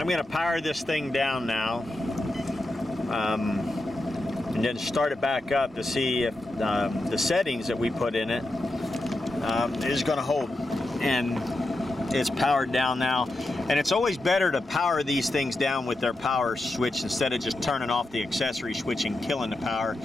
I'm gonna power this thing down now. Um, and then start it back up to see if um, the settings that we put in it um, is gonna hold. And it's powered down now. And it's always better to power these things down with their power switch instead of just turning off the accessory switch and killing the power.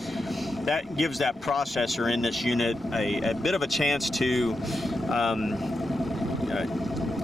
That gives that processor in this unit a, a bit of a chance to um, uh,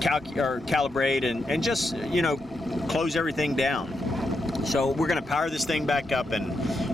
or calibrate and, and just, you know, close everything down. So we're gonna power this thing back up and,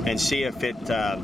and see if it, uh,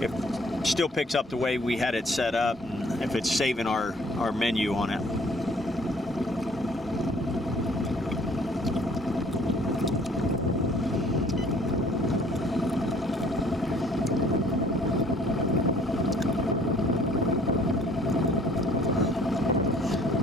if still picks up the way we had it set up and if it's saving our, our menu on it.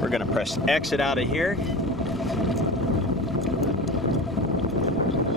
We're gonna press exit out of here.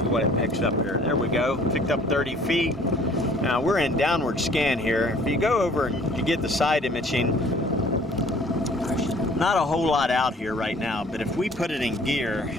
What it picks up here. There we go. Picked up 30 feet. Now we're in downward scan here. If you go over and you get the side imaging, not a whole lot out here right now, but if we put it in gear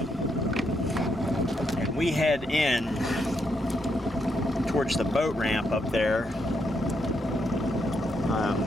and we head in towards the boat ramp up there, um,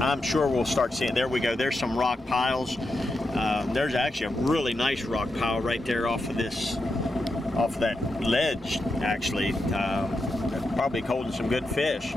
I'm sure we'll start seeing. There we go. There's some rock piles. Um, there's actually a really nice rock pile right there off of this, off that ledge. Actually, um, probably holding some good fish.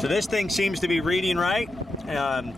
So this thing seems to be reading right. Um,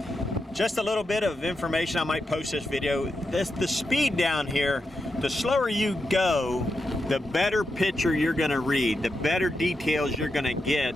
just a little bit of information. I might post this video. This the speed down here. The slower you go, the better picture you're going to read. The better details you're going to get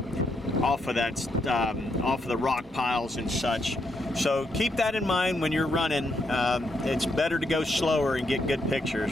off of that um, off of the rock piles and such. So keep that in mind when you're running. Um, it's better to go slower and get good pictures.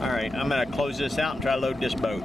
All right, I'm gonna close this out and try to load this boat.